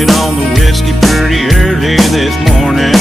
started on the whiskey pretty early this morning.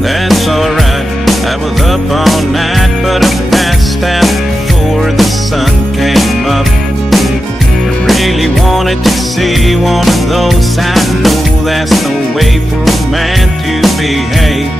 That's alright. I was up all night, but I passed out before the sun came up. I really wanted to see one of those. I know that's no way for a man to behave.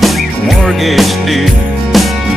Mortgage due,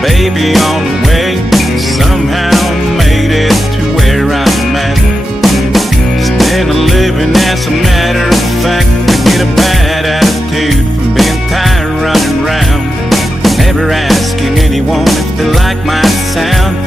baby on the way. Somehow made it to where I'm at. Instead of living as a matter of fact, Never asking anyone if they like my sound.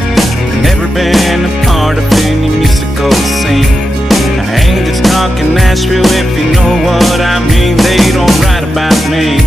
Never been a part of any musical scene. I ain't just talking Nashville if you know what I mean. They don't write about me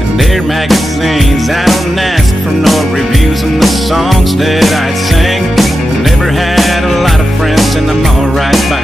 in their magazines. I don't ask for no reviews on the songs that I sing. I never had a lot of friends, and I'm alright by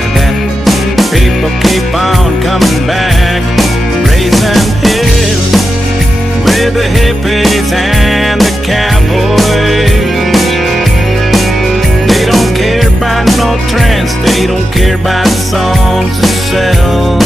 trends, they don't care about songs to sell.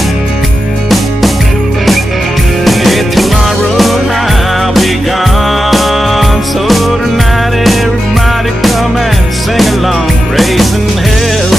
Tomorrow I'll be gone, so tonight everybody come and sing along, raising hell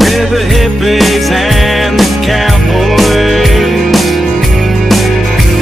with the hippies and the cowboys.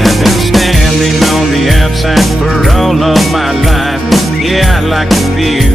I've been standing on the outside for all of my life. Yeah, I like the view.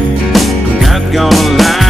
I'm not gonna lie, the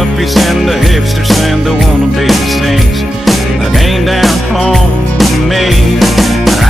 yuppies and the hipsters and the wannabe saints. That ain't down home with me.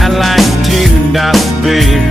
I like two dollar beer,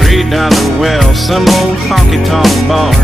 three dollar well, some old honky tonk bar.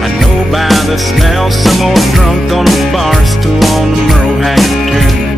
I know by the smell, some old drunk on a bar stool on the Merle Haggard tune.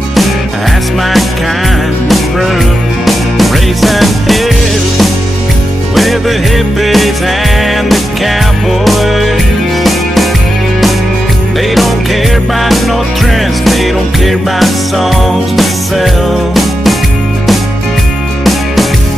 That's my kind of room, raising hell with the hippies and the cowboys. Care about no trends, they don't care about songs to sell.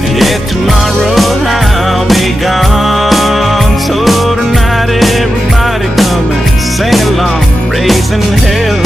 Yeah, tomorrow I'll be gone. So tonight, everybody come and sing along, raising hell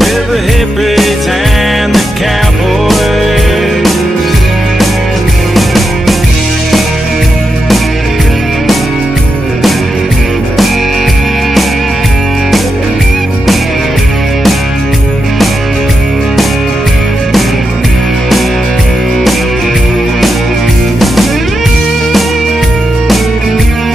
with the hippies and the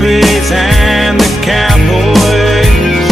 hippies and the cowboys.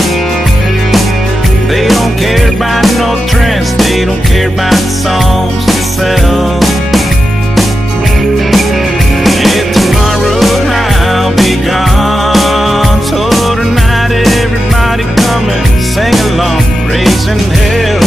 They don't care about no trends, they don't care about songs to sell. Yeah, tomorrow I'll be gone, so tonight everybody come and sing along, raising hell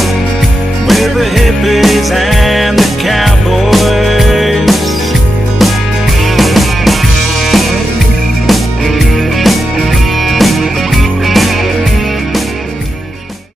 with the hippies and the cowboys.